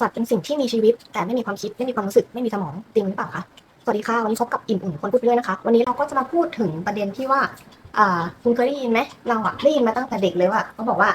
สัตว์เป็นสิ่งที่มีชีวิต แต่ไม่มีความคิดไม่มีความรู้สึกไม่มีสมองจริงหรือเปล่าคะสวัสดีค่ะวันนี้พบกับอิ่มอุ่นคนพูดไปเรื่อยนะคะ วันนี้เราก็จะมาพูดถึงประเด็นที่ว่าคุณเคยได้ยินไหมเราอะได้ยินมาตั้งแต่เด็กเลยว่าเขาบอกว่า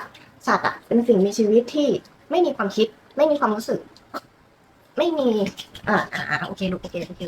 สัตว์อะเป็นสิ่งมีชีวิตที่ไม่มีความคิด ไม่มีความรู้สึก ไม่มีอ่าอ่าโอเคลูกโอเคโอเค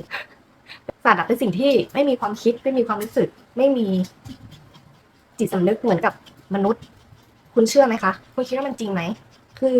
สัตว์อะเป็นสิ่งที่ไม่มีความคิด ไม่มีความรู้สึก ไม่มีจิตสำนึกเหมือนกับมนุษย์ คุณเชื่อไหมคะ คุณคิดว่ามันจริงไหมคือ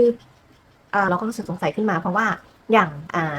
เราก็รู้สึกสงสัยขึ้นมา เพราะว่าอย่างอ่า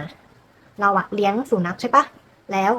เราอะเลี้ยงสุนัขใช่ปะแล้ว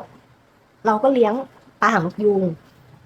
เราก็เลี้ยงปลาหางนกยูง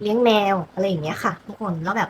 เลี้ยงแมวอะไรอย่างเงี้ยค่ะ ทุกคนแล้วแบบ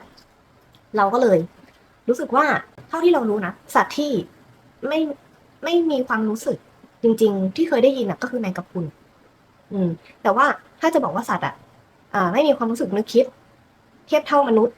เราก็เลย รู้สึกว่าเท่าที่เรารู้นะสัตว์ที่ไม่ไม่มีความรู้สึกจริง ๆ ที่เคยได้ยินอะก็คือแมงกะพรุนอืม แต่ว่าถ้าจะบอกว่าสัตว์อะอ่าไม่มีความรู้สึกนึกคิด เทียบเท่ามนุษย์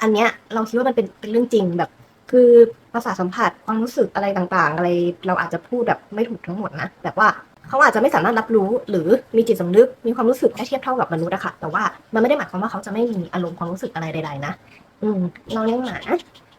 อันเนี้ย เราคิดว่ามันเป็นเป็นเรื่องจริงแบบ คือประสาทสัมผัสความรู้สึกอะไรต่างๆ อะไรเราอาจจะพูดแบบไม่ถูกทั้งหมดนะแบบว่าเขาอาจจะไม่สามารถรับรู้หรือมีจิตสำนึกมีความรู้สึกได้เทียบเท่ากับมนุษย์อะค่ะแต่ว่ามันไม่ได้หมายความว่าเขาจะไม่มีอารมณ์ความรู้สึกอะไรใดๆนะอืมเราเลี้ยงหมา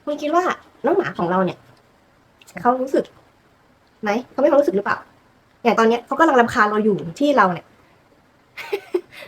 คุณคิดว่าน้องหมาของเราเนี่ยเขารู้สึกไหมเขาไม่ความรู้สึกหรือเปล่า อย่างตอนเนี้ยเขากำลังรำคาญเราอยู่ที่เราเนี่ย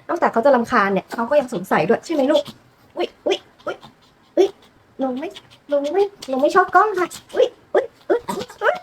นอกจากเขาจะรำคาญเนี่ยเขาก็ยังสงสัยด้วยใช่ไหมลูก อุ้ยอุ้ยอุ้ยอุ้ยลงไม่ ลงไม่ลงไม่ชอบกล้องค่ะ อุ้ยอุ้ยอุ้ยอุ๊ย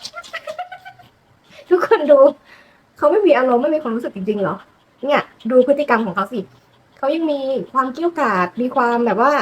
ทุกคนดู เขาไม่มีอารมณ์ไม่มีความรู้สึกจริงๆเหรอ เนี่ย ดูพฤติกรรมของเขาสิเขายังมีความเกี้ยวกาดมีความแบบว่า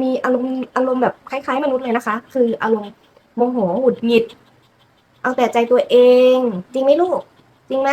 มีอารมณ์อารมณ์แบบคล้ายๆมนุษย์เลยนะคะ คืออารมณ์โมโหหงุดหงิด เอาแต่ใจตัวเอง จริงไหมลูก จริงไหม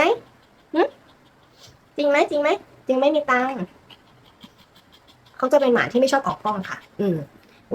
จริงไหมจริงไหมจริงไหมมีตังค์เขาจะเป็นหมาที่ไม่ชอบออกกล้องค่ะ อืม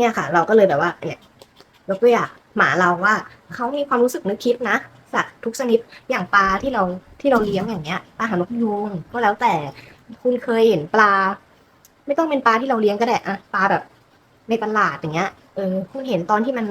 เนี่ยค่ะ เราก็เลยแบบว่าเนี่ยยกตัวอย่างหมาเราว่าเขามีความรู้สึกนึกคิดนะสัตว์ทุกชนิดอย่างปลาที่เราที่เราเลี้ยงอย่างเงี้ยปลาหางนกยูงก็แล้วแต่คุณเคยเห็นปลา ไม่ต้องเป็นปลาที่เราเลี้ยงก็ได้อะปลาแบบในตลาดอย่างเงี้ยเออคุณเห็นตอนที่มัน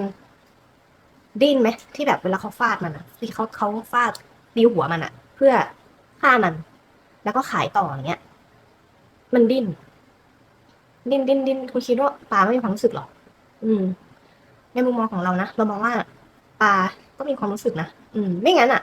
ดิ้นไหมที่แบบเวลาเขาฟาดมันอะที่เขาเขาฟาดตีหัวมันอะเพื่อฆ่ามัน แล้วก็ขายต่ออย่างเงี้ย มันดิ้นดิ้นดิ้นดิ้นคุณคิดว่าปลาไม่มีความรู้สึกหรอ อืม ในมุมมองของเรานะเรามองว่าปลาก็มีความรู้สึกนะอืม ไม่งั้นอะ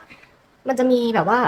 มันจะมีแบบว่า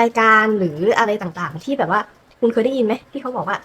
รายการหรืออะไรต่างๆ ที่แบบว่า คุณเคยได้ยินไหมที่เขาบอกว่า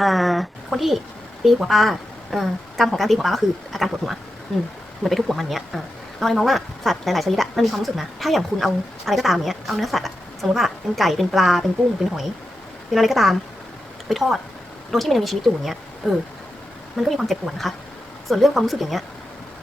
อ่าคนที่ตีหัวปลาอ่ากรรมของการตีหัวปลาก็คืออาการปวดหัว อืมเหมือนไปทุบหัวมันเนี้ยอ่าเราเลยมองว่าสัตว์หลายๆชนิดอะมันมีความรู้สึกนะ ถ้าอย่างคุณเอาอะไรก็ตามเนี้ย เอาเนื้อสัตว์อะสมมติว่าเป็นไก่ เป็นปลา เป็นกุ้ง เป็นหอย เป็นอะไรก็ตาม ไปทอด โดยที่มันยังมีชีวิตอยู่อย่างเงี้ย เออ มันก็มีความเจ็บปวดนะคะ ส่วนเรื่องความรู้สึกอย่างเงี้ย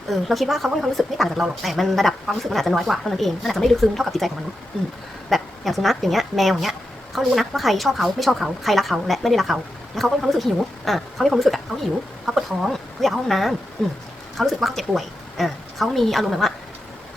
เออเราคิดว่าเขาก็มีความรู้สึกไม่ต่างจากเราหรอกแต่มันระดับความรู้สึกมันอาจจะน้อยกว่าเท่านั้นเองมันอาจจะไม่ลึกซึ้งเท่ากับจิตใจของมนุษย์อืมแบบอย่างสุนัขอย่างเงี้ยแมวอย่างเงี้ยเขารู้นะว่าใครชอบเขาไม่ชอบเขาใครรักเขาและไม่ได้รักเขาแล้วเขาก็มีความรู้สึกหิวอ่าเขามีความรู้สึกอะเขาหิวเขาปวดท้องเขาอยากเข้าห้องน้ำอืมเขารู้สึกว่าเขาเจ็บป่วยอ่าเขามีอารมณ์แบบว่า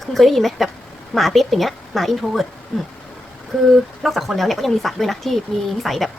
คุณเคยได้ยินไหมแบบหมาติดอย่างเงี้ยหมาอินโทรเวิร์ดอืมคือนอกจากคนแล้วเนี่ยก็ยังมีสัตว์ด้วยนะที่มีนิสัยแบบ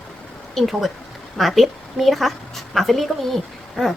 อินโทรเวิร์ดหมาติดมีนะคะ หมาเฟรนลี่ก็มีอ่า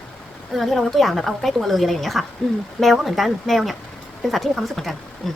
เออที่เรายกตัวอย่างแบบเอาใกล้ตัวเลยอะไรอย่างเงี้ยค่ะอืมแมวก็เหมือนกันแมวเนี่ยเป็นสัตว์ที่มีความรู้สึกเหมือนกันอืม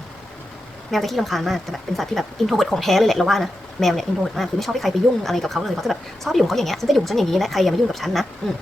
แมวจะขี้รำคาญมากแต่แบบเป็นสัตว์ที่แบบอินโทรเวิร์ดของแท้เลยแหละเราว่านะแมวเนี่ยอินโทรเวิร์ดมากคือไม่ชอบให้ใครไปยุ่งอะไรกับเขาเลยเขาจะแบบชอบอยู่ของเขาอย่างเงี้ยฉันจะอยู่ของฉันอย่างนี้และใครอย่ามายุ่งกับฉันนะอืม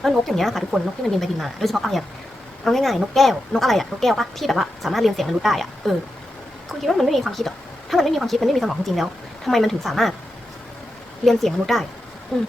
แล้วนกอย่างเงี้ยค่ะทุกคนนกที่มันบินไปบินมาโดยเฉพาะอะไรอย่างเอาง่ายๆนกแก้วนกอะไรอะนกแก้วปะที่แบบว่าสามารถเรียนเสียงมนุษย์ได้อะเออคุณคิดว่ามันไม่มีความคิดหรอถ้ามันไม่มีความคิดมันไม่มีสมองจริงๆแล้วทำไมมันถึงสามารถ เรียนเสียงมนุษย์ได้ อืม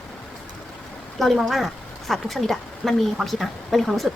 เราเลยมองว่า สัตว์ทุกชนิดอะมันมีความคิดนะมันมีความรู้สึก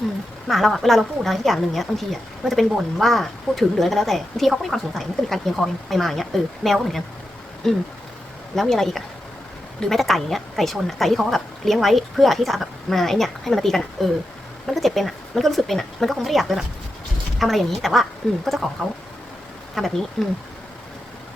อืมหมาเราอะเวลาเราพูดอะไรสักอย่างหนึ่งเนี้ยบางทีอะมันจะเป็นบ่นว่าพูดถึงหรืออะไรก็แล้วแต่บางทีเขาก็มีความสงสัยมันก็มีการเอียงคอไปมาอย่างเงี้ยเออแมวก็เหมือนกันอืม แล้วมีอะไรอีกอะหรือแม้แต่ไก่อย่างเงี้ยไก่ชนอะไก่ที่เขาแบบเลี้ยงไว้เพื่อที่จะแบบมาไอเนี้ยให้มันมาตีกันอะเออ มันก็เจ็บเป็นอะมันก็รู้สึกเป็นอะมันก็คงไม่ได้อยากจะแบบทำอะไรอย่างนี้แต่ว่า อืมก็เจ้าของเขาทำแบบนี้ อืม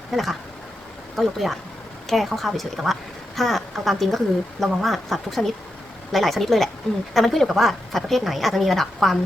นั่นแหละค่ะ ก็ยกตัวอย่างแค่คร่าวๆเฉยๆแต่ว่า ถ้าเอาตามจริงก็คือ เรามองว่าสัตว์ทุกชนิด หลาย ๆ ชนิดเลยแหละอืมแต่มันขึ้นอยู่กับว่าสัตว์ประเภทไหนอาจจะมีระดับความ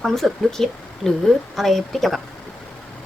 ความรู้สึกนึกคิด หรืออะไรที่เกี่ยวกับ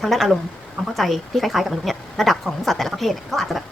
ทางด้านอารมณ์ความเข้าใจที่คล้ายๆกับมนุษย์เนี่ยระดับของสัตว์แต่ละประเภทเนี่ยก็อาจจะแบบ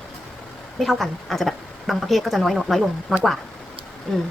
ไม่เท่ากัน อาจจะแบบบางประเภทก็จะน้อยน้อยลงน้อยกว่า อืม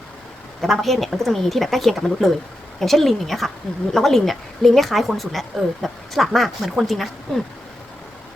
แต่บางประเภทเนี่ยมันก็จะมีที่แบบใกล้เคียงกับมนุษย์เลย อย่างเช่นลิงอย่างเงี้ยค่ะอืมเราว่าลิงเนี่ยลิงเนี่ยคล้ายคนสุดแล้วเออแบบฉลาดมากเหมือนคนจริงนะอืม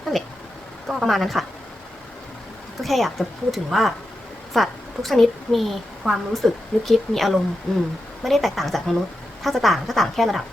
นั่นแหละก็ประมาณนั้นค่ะ ก็แค่อยากจะพูดถึงว่าสัตว์ ทุกชนิดมีความรู้สึกนึกคิดมีอารมณ์ อืม ไม่ได้แตกต่างจากมนุษย์ ถ้าจะต่างก็ต่างแค่ระดับ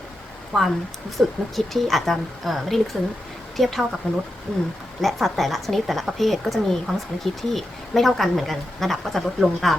ความรู้สึกนึกคิดที่อาจจะเอ่อไม่ได้ลึกซึ้งเทียบเท่ากับมนุษย์ อืม และสัตว์แต่ละชนิดแต่ละประเภทก็จะมีความรู้สึกนึกคิดที่ไม่เท่ากันเหมือนกัน ระดับก็จะลดลงตาม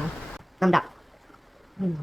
ลำดับ อืม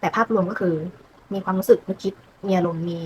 แต่ภาพรวมก็คือ มีความรู้สึกนึกคิดมีอารมณ์มี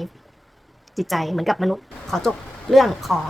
จิตใจเหมือนกับมนุษย์ ขอจบเรื่องของ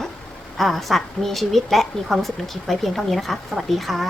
อาสัตว์มีชีวิตและมีความรู้สึกนึกคิดไว้เพียงเท่านี้นะคะ สวัสดีค่ะ